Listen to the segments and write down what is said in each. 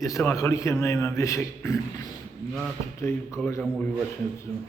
Jestem alkoholikiem na imię Wiesiek. No a tutaj kolega mówił właśnie o tym.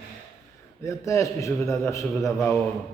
Ja też mi się wyda, zawsze wydawało,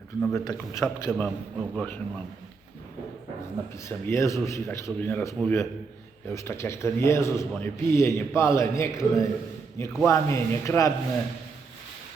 ja tu nawet taką czapkę mam, o właśnie mam, z napisem Jezus i tak sobie nieraz mówię, ja już tak jak ten Jezus, bo nie piję, nie palę, nie klę, nie kłamię, nie kradnę,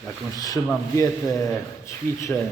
jakąś trzymam dietę, ćwiczę.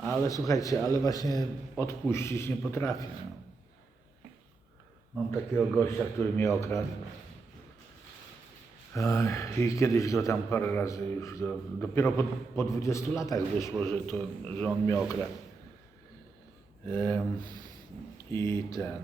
Ale słuchajcie, ale właśnie odpuścić nie potrafię. Mam takiego gościa, który mnie okradł. I kiedyś go tam parę razy już, do, dopiero po, po 20 latach wyszło, że, to, że on mnie okradł. I ten.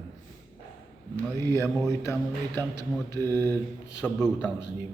No i jemu, i tam, i tamtemu, y, co był tam z nim.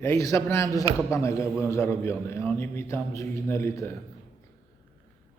Ja ich zabrałem do Zakopanego, ja byłem zarobiony, a oni mi tam dźwignęli te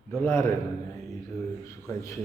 dolary. No nie? I y, słuchajcie,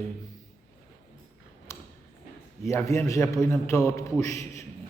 ja wiem, że ja powinienem to odpuścić. Nie?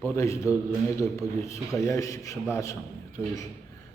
Podejść do, do niego i powiedzieć, słuchaj, ja już ci przebaczam. Nie? To już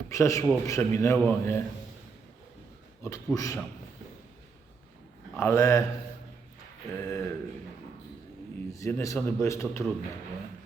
przeszło, przeminęło, nie? Odpuszczam. Ale yy, z jednej strony, bo jest to trudne, nie?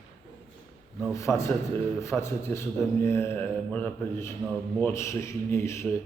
No facet, y, facet jest ode mnie, e, można powiedzieć, no, młodszy, silniejszy,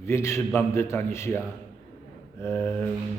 większy bandyta niż ja. Em,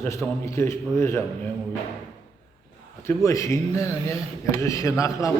Zresztą on mi kiedyś powiedział, nie? Mówi, a ty byłeś inny, no nie? Jakżeś się nachlał,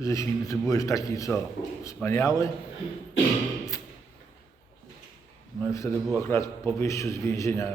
żeś inny, ty byłeś taki co, wspaniały. No i wtedy było akurat po wyjściu z więzienia,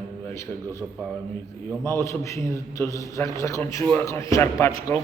jak go złapałem i, i o mało co by się nie, to za, zakończyło jakąś szarpaczką,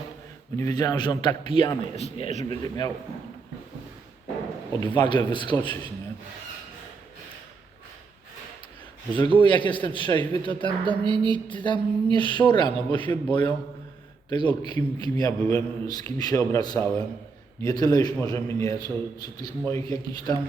bo nie wiedziałem, że on tak pijany jest, nie? Że będzie miał odwagę wyskoczyć, nie? Bo z reguły jak jestem trzeźwy, to tam do mnie nikt tam nie szura, no bo się boją tego, kim, kim ja byłem, z kim się obracałem. Nie tyle już może mnie, co, co tych moich jakichś tam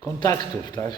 kontaktów, tak?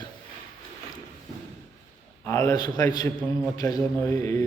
Ale słuchajcie, pomimo tego, no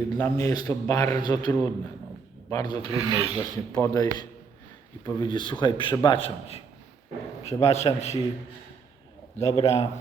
dla mnie jest to bardzo trudne. No, bardzo trudno jest właśnie podejść i powiedzieć, słuchaj, przebaczam Ci. Przebaczam Ci, dobra,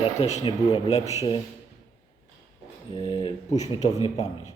ja też nie byłem lepszy. Yy, Puśćmy to w niepamięć.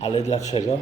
Ale dlaczego?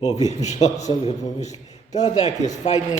Bo wiem, że on sobie pomyśli, to tak jest fajnie,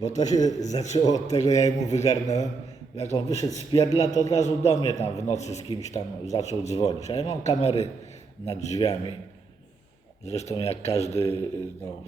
bo to się zaczęło od tego, ja mu wygarnąłem. Jak on wyszedł z pierdla, to od razu do mnie tam w nocy z kimś tam zaczął dzwonić. A ja mam kamery nad drzwiami. Zresztą jak każdy yy, no,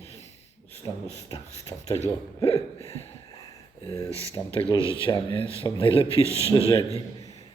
z, tam, z, tam, z tamtego z tamtego życia, nie? Są najlepiej strzeżeni.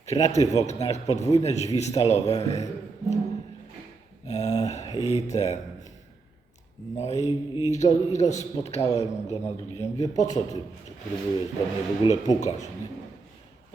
Kraty w oknach, podwójne drzwi stalowe. E, I ten. No i, i, go, i go spotkałem go na drugi dzień. Mówię, po co ty, ty próbujesz do mnie w ogóle pukać? Nie?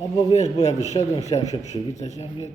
A bo wiesz, bo ja wyszedłem, chciałem się przywitać. Ja mówię,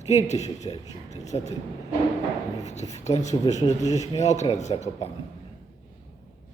z kim ty się chciałeś przywitać? Co ty? Mówię, w końcu wyszło, że ty żeś mnie okradł zakopany.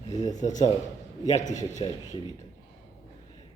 I to co? Jak ty się chciałeś przywitać?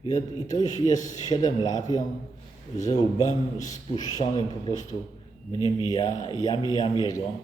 I, I to już jest 7 lat i on ze łbem spuszczonym po prostu mnie mija, ja mijam jego.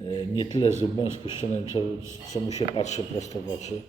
E, Nie tyle z łbem spuszczonym, co, co mu się patrzę prosto w oczy.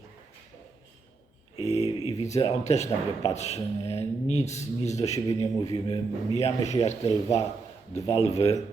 I, I widzę, on też na mnie patrzy. Nie? Nic, nic do siebie nie mówimy. Mijamy się jak te lwa, dwa lwy.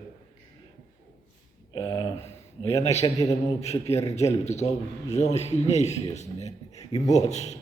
E, no ja najchętniej to bym mu przypierdzielił, tylko że on silniejszy jest, nie? I młodszy.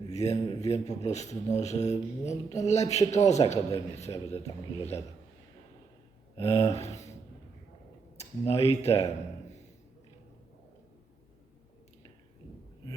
Wiem, wiem po prostu, no, że no, no, lepszy kozak ode mnie, co ja będę tam dużo gadał. E, no i ten.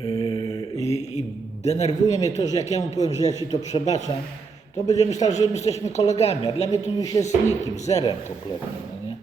Yy, I, I denerwuje mnie to, że jak ja mu powiem, że ja ci to przebaczam, to będzie myślał, że my jesteśmy kolegami, a dla mnie to już jest nikim, zerem kompletnym, no nie?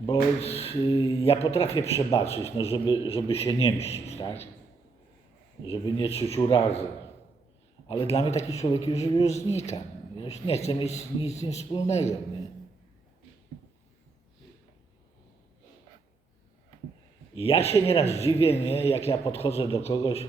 Bo y, ja potrafię przebaczyć, no żeby, żeby się nie mścić, tak? Żeby nie czuć urazy. Ale dla mnie taki człowiek już, już znika. Już nie chcę mieć nic z nim wspólnego, nie? I ja się nieraz dziwię, nie, jak ja podchodzę do kogoś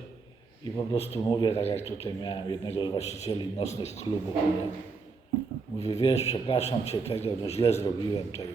i po prostu mówię, tak jak tutaj miałem jednego z właścicieli nocnych klubów, nie? Mówię, wiesz, przepraszam cię tego, no źle zrobiłem tego.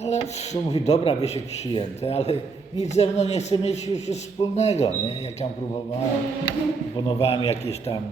Ale mówi, dobra, wiesiek przyjęte, ale nic ze mną nie chce mieć już wspólnego, nie? Jak ja próbowałem, proponowałem jakieś tam e,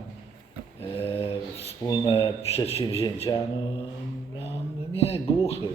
wspólne przedsięwzięcia, no, no nie, głuchy.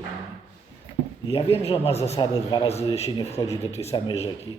Ja wiem, że on ma zasadę dwa razy się nie wchodzi do tej samej rzeki,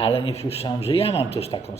ale nie przypuszczam, że ja mam też taką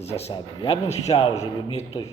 zasadę. Ja bym chciał, żeby mnie ktoś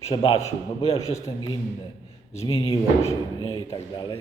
przebaczył, no bo ja już jestem inny, zmieniłem się nie, i tak dalej,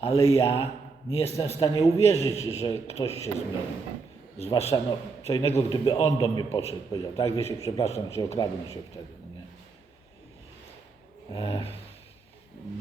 ale ja nie jestem w stanie uwierzyć, że ktoś się zmienił. Zwłaszcza no, co innego, gdyby on do mnie podszedł, powiedział, tak, wiecie, przepraszam cię, okradłem się wtedy. No, nie? Ech,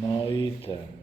no i ten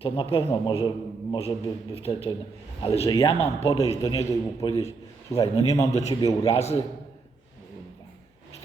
to na pewno może, może by, by wtedy, ten, ale że ja mam podejść do niego i mu powiedzieć, słuchaj, no nie mam do ciebie urazy,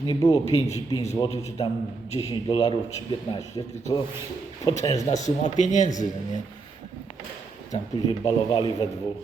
to nie było 5, 5 zł, czy tam 10 dolarów, czy 15, tylko potężna suma pieniędzy, no nie? Tam później balowali we dwóch.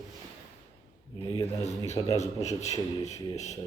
Jeden z nich od razu poszedł siedzieć jeszcze.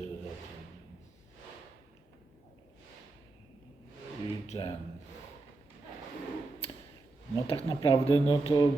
I ten. No tak naprawdę, no to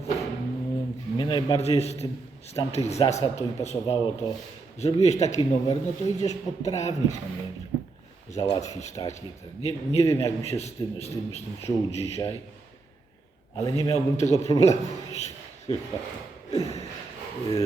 mnie najbardziej z, tym, z tamtych zasad to mi pasowało to, zrobiłeś taki numer, no to idziesz pod trawnik, no nie, załatwić taki. Ten. Nie, nie wiem, jakbym się z tym, z, tym, z tym czuł dzisiaj, ale nie miałbym tego problemu.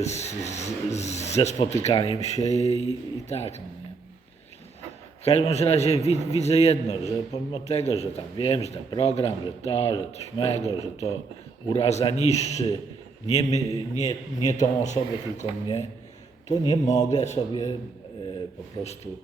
Z, z, ze spotykaniem się i, i tak, no nie. W każdym razie wi- widzę jedno, że pomimo tego, że tam wiem, że ten program, że to, że to śmego, że to uraza niszczy nie, my, nie, nie tą osobę, tylko mnie, to nie mogę sobie e, po prostu.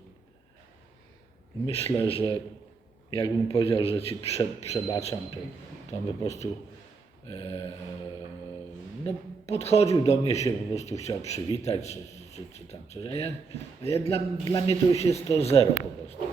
Myślę, że jakbym powiedział, że ci prze, przebaczam, to, to on po prostu e, no, podchodził do mnie się, po prostu chciał przywitać, czy, czy, czy tam coś. A ja, a ja dla, dla mnie to już jest to zero po prostu.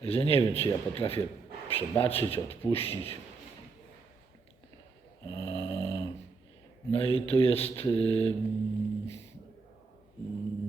Także nie wiem, czy ja potrafię przebaczyć, odpuścić. E, No i tu jest,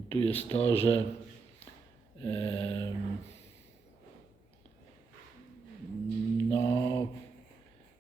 tu jest to, że no,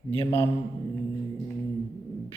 nie mam. mm,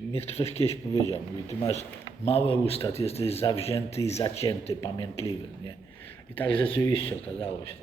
Mnie ktoś kiedyś powiedział, mówi, ty masz małe usta, ty jesteś zawzięty i zacięty, pamiętliwy. Nie? I tak rzeczywiście okazało się.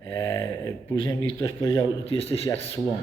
E, później mi ktoś powiedział, ty jesteś jak słoń.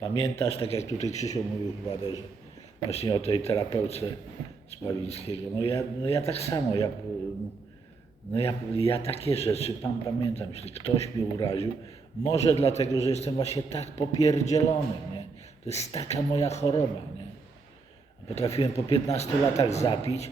Pamiętasz, tak jak tutaj Krzysiu mówił chyba też, właśnie o tej terapeuce Spawińskiego. No ja, no ja tak samo, ja, no ja, ja takie rzeczy pan pamiętam, jeśli ktoś mnie uraził, może dlatego, że jestem właśnie tak popierdzielony, nie? To jest taka moja choroba, nie? Potrafiłem po 15 latach zapić,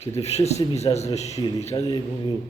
kiedy wszyscy mi zazdrościli. Każdy mówił,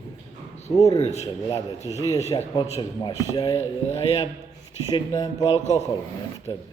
kurczę, blade, ty żyjesz jak pączek w maści, a ja, a ja sięgnąłem po alkohol, nie? Wtedy.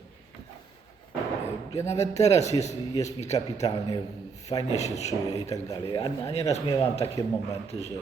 Ja nawet teraz jest, jest mi kapitalnie, fajnie się czuję i tak dalej. A, a nieraz miałam takie momenty, że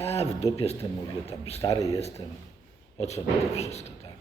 a w dupie z tym mówię, tam stary jestem, po co mi to wszystko, tak.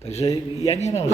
Także ja nie mam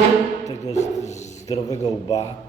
tego zdrowego łba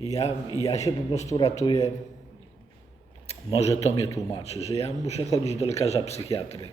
i ja, ja się po prostu ratuję, może to mnie tłumaczy, że ja muszę chodzić do lekarza psychiatry,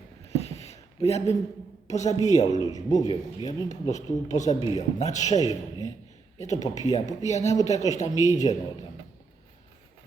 bo ja bym pozabijał ludzi, mówię ja bym po prostu pozabijał, na trzeźwo, nie? Ja to popijam, popijanemu to jakoś tam idzie, no tam,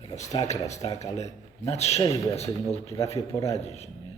raz tak, raz tak, ale na trzeźwo ja sobie nie potrafię poradzić, nie?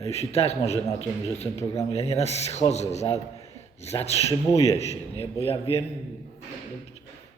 Ja już i tak może na tym, że ten program, ja nieraz schodzę, za, zatrzymuję się, nie? bo ja wiem,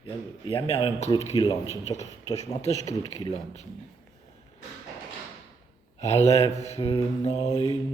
ja, ja miałem krótki ląd, no to ktoś ma też krótki ląd. Nie? Ale no i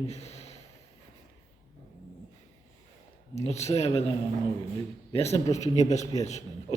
no co ja będę wam mówił? No, Ja jestem po prostu niebezpieczny. No,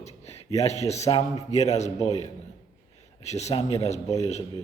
ja się sam nieraz boję. No. Ja się sam nieraz boję, żeby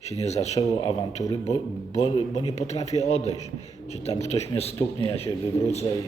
się nie zaczęło awantury, bo, bo, bo nie potrafię odejść. Czy tam ktoś mnie stuknie, ja się wywrócę i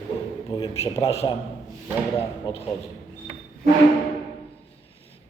powiem przepraszam, dobra, odchodzę.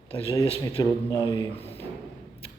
Także jest mi trudno i,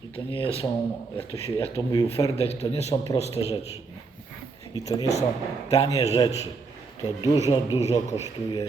i to nie są, jak to, się, jak to mówił Ferdek, to nie są proste rzeczy. I to nie są tanie rzeczy. To dużo, dużo kosztuje.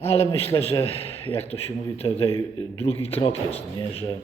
Ale myślę, że jak to się mówi, to tutaj drugi krok jest, nie? że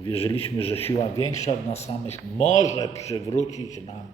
uwierzyliśmy, że siła większa od nas samych może przywrócić nam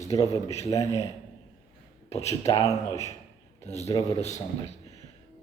zdrowe myślenie, poczytalność, ten zdrowy rozsądek.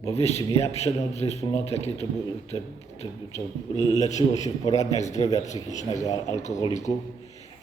Bo wierzcie mi, ja przyszedłem do tej wspólnoty, jakie to, te, te, to leczyło się w poradniach zdrowia psychicznego al- alkoholików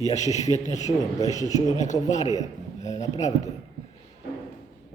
i ja się świetnie czułem, bo ja się czułem jako wariat, no, naprawdę.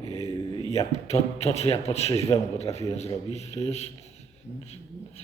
Yy, Ja, to, to, co ja po trzeźwemu potrafiłem zrobić, to jest,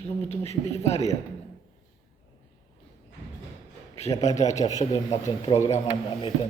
to, to musi być wariat. Przecież ja pamiętam, jak ja wszedłem na ten program, a, a mnie ten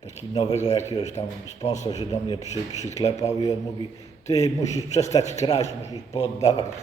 taki nowego jakiegoś tam sponsor się do mnie przy, przyklepał i on mówi, ty musisz przestać kraść, musisz pooddawać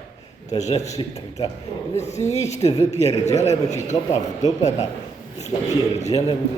te rzeczy i tak dalej. Idź ty wypierdzielę, bo ci kopa w dupę na pierdzielę, mówię,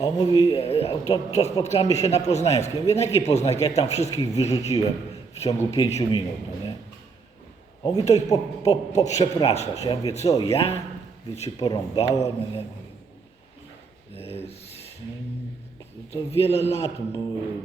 on mówi, e, to, to spotkamy się na Poznańskim. Mówię, na jakiej Poznańskiej? Ja tam wszystkich wyrzuciłem w ciągu pięciu minut, no nie? On mówi, to ich po, po, poprzepraszasz. Ja mówię, co, ja? Wie cię porąbało, no nie? Yy, To wiele lat,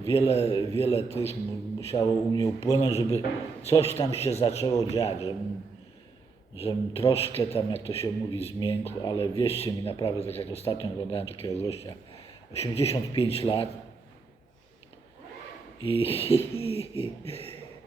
wiele, wiele tych mu- musiało u mnie upłynąć, żeby coś tam się zaczęło dziać, żebym, żebym troszkę tam, jak to się mówi, zmiękł, ale wierzcie mi naprawdę, tak jak ostatnio oglądałem takiego gościa, 85 lat i,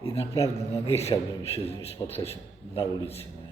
i naprawdę no, nie chciałbym się z nim spotkać na ulicy. No?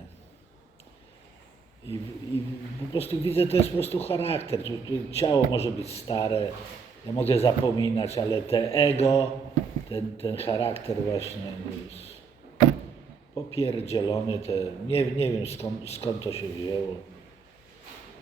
I, I po prostu widzę, to jest po prostu charakter. Ciało może być stare, ja mogę zapominać, ale te ego, ten, ten charakter właśnie jest popierdzielony. Te, nie, nie wiem skąd, skąd to się wzięło.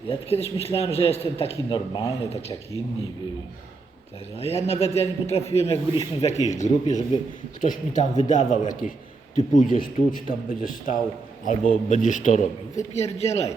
Ja kiedyś myślałem, że jestem taki normalny, tak jak inni. y, Tak, a ja nawet ja nie potrafiłem, jak byliśmy w jakiejś grupie, żeby ktoś mi tam wydawał jakieś, ty pójdziesz tu, czy tam będziesz stał, albo będziesz to robił. Wypierdzielaj.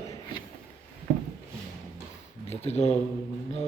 Dlatego no,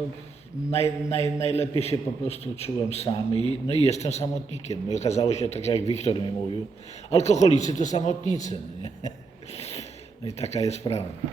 naj, naj, najlepiej się po prostu czułem sam i, no i jestem samotnikiem. No okazało się, tak jak Wiktor mi mówił, alkoholicy to samotnicy. No, nie? no i taka jest prawda.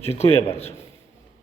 Dziękuję bardzo.